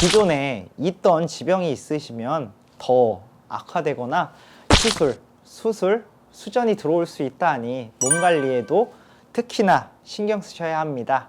기존에 있던 지병이 있으시면 더 악화되거나 수술, 수술, 수전이 들어올 수 있다 하니 몸 관리에도 특히나 신경 쓰셔야 합니다.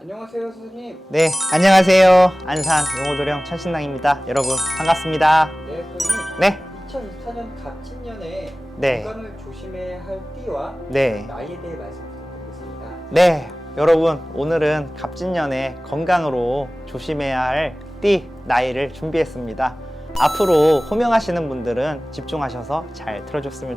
안녕하세요 선생님. 네, 안녕하세요. 안산 용호도령 천신당입니다. 여러분 반갑습니다. 네 선생님. 네, 2024년 갑진년에 네. 건강을 조심해야 할 띠와 네. 나이에 대해 말씀 부탁드리겠습니다. 네, 여러분 오늘은 갑진년에 건강으로 조심해야 할 띠 나이를 준비했습니다. 앞으로 호명하시는 분들은 집중하셔서 잘 들어줬으면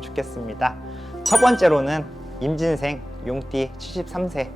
좋겠습니다. 첫 번째로는 임진생 용띠 73세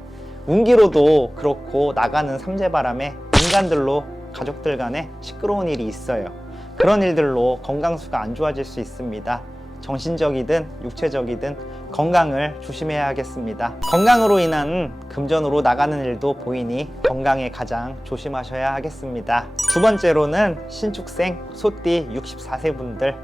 운기로도 그렇고 나가는 삼재바람에 인간들로 가족들 간에 시끄러운 일이 있어요. 그런 일들로 건강수가 안 좋아질 수 있습니다. 정신적이든 육체적이든 건강을 조심해야 하겠습니다. 건강으로 인한 금전으로 나가는 일도 보이니 건강에 가장 조심하셔야 하겠습니다. 두 번째로는 신축생 소띠 64세 분들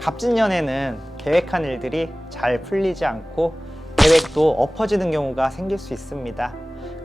갑진년에는 계획한 일들이 잘 풀리지 않고 계획도 엎어지는 경우가 생길 수 있습니다.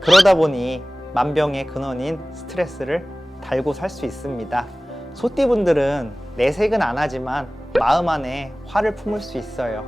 그러다 보니 만병의 근원인 스트레스를 달고 살 수 있습니다. 소띠분들은 내색은 안 하지만 마음 안에 화를 품을 수 있어요.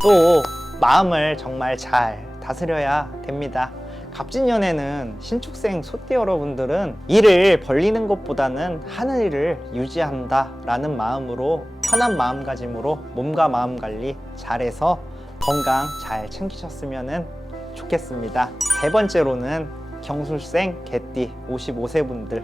또 마음을 정말 잘 다스려야 됩니다. 갑진년에는 신축생 소띠 여러분들은 일을 벌리는 것보다는 하는 일을 유지한다 라는 마음으로 편한 마음가짐으로 몸과 마음 관리 잘해서 건강 잘 챙기셨으면 좋겠습니다. 세 번째로는 경술생 개띠 55세 분들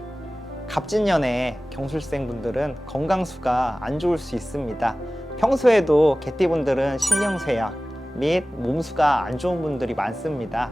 갑진년에 경술생 분들은 건강수가 안 좋을 수 있습니다. 평소에도 개띠분들은 신경쇠약 및 몸수가 안 좋은 분들이 많습니다.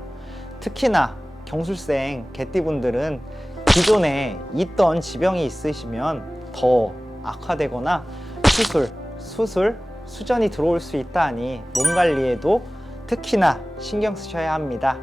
특히나 경술생 개띠분들은 기존에 있던 지병이 있으시면 더 악화되거나 수술, 수술, 수전이 들어올 수 있다 하니 몸 관리에도 특히나 신경 쓰셔야 합니다.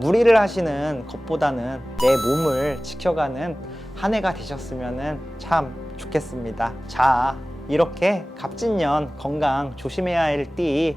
무리를 하시는 것보다는 내 몸을 지켜가는 한 해가 되셨으면 참 좋겠습니다. 자, 이렇게 갑진년 건강 조심해야 할 띠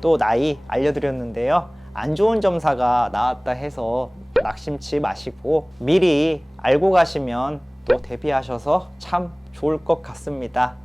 또 나이 알려드렸는데요. 안 좋은 점사가 나왔다 해서 낙심치 마시고 미리 알고 가시면 또 대비하셔서 참 좋을 것 같습니다.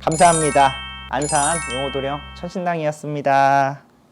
감사합니다. 안산 용호도령 천신당이었습니다.